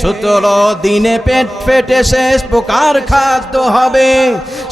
সতেরো দিনে পেট ফেটে শেষ, পোকার খাদ্য হবে।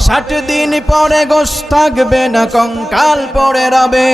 ষাট দিন পরে গোস থাকবে না, কঙ্কাল পরে রবে।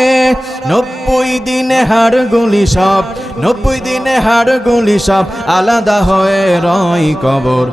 নব্বই দিনে হাড়গুলি সব নব্বই দিনে হাড় গুলি সব আলাদা হয়ে রয় কবর।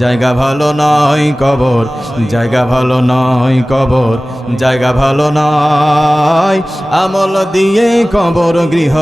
জায়গা ভালো নয় কবর, জায়গা ভালো নয় কবর, জায়গা ভালো নয়। আমল দিয়ে কবর গৃহ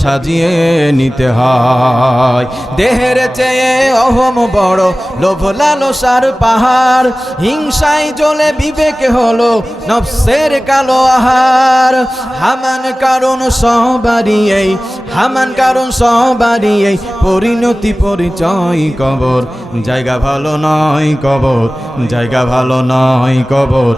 সাজিয়ে নিতে হয়। দেহের চেয়ে অহম বড় লোভ লালসার পাহাড়। হিংসায় জ্বলে বিবেক হলো নফসের কালো আহার। হামান কারণ সবারই এই হামান কারণ সবারই এই পরিণতি পরিচয় কবর। জায়গা ভালো নয় কবর, জায়গা ভালো নয় কবর,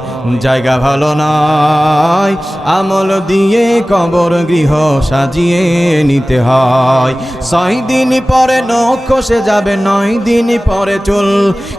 জায়গা ভালো নয়। আমল দিয়ে কবর গৃহ সাজিয়ে নিতে হয়। ছয় দিন পরে নখ যাবে, নয় দিন পরে চুল।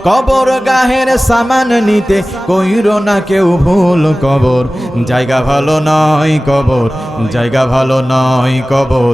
কবর গাহের সামান নিতে কইর না কেউ ভুল কবর। জায়গা ভালো নয় কবর, জায়গা ভালো নয় কবর